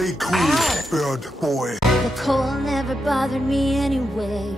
Stay cool, ah. bird boy. The cold never bothered me anyway.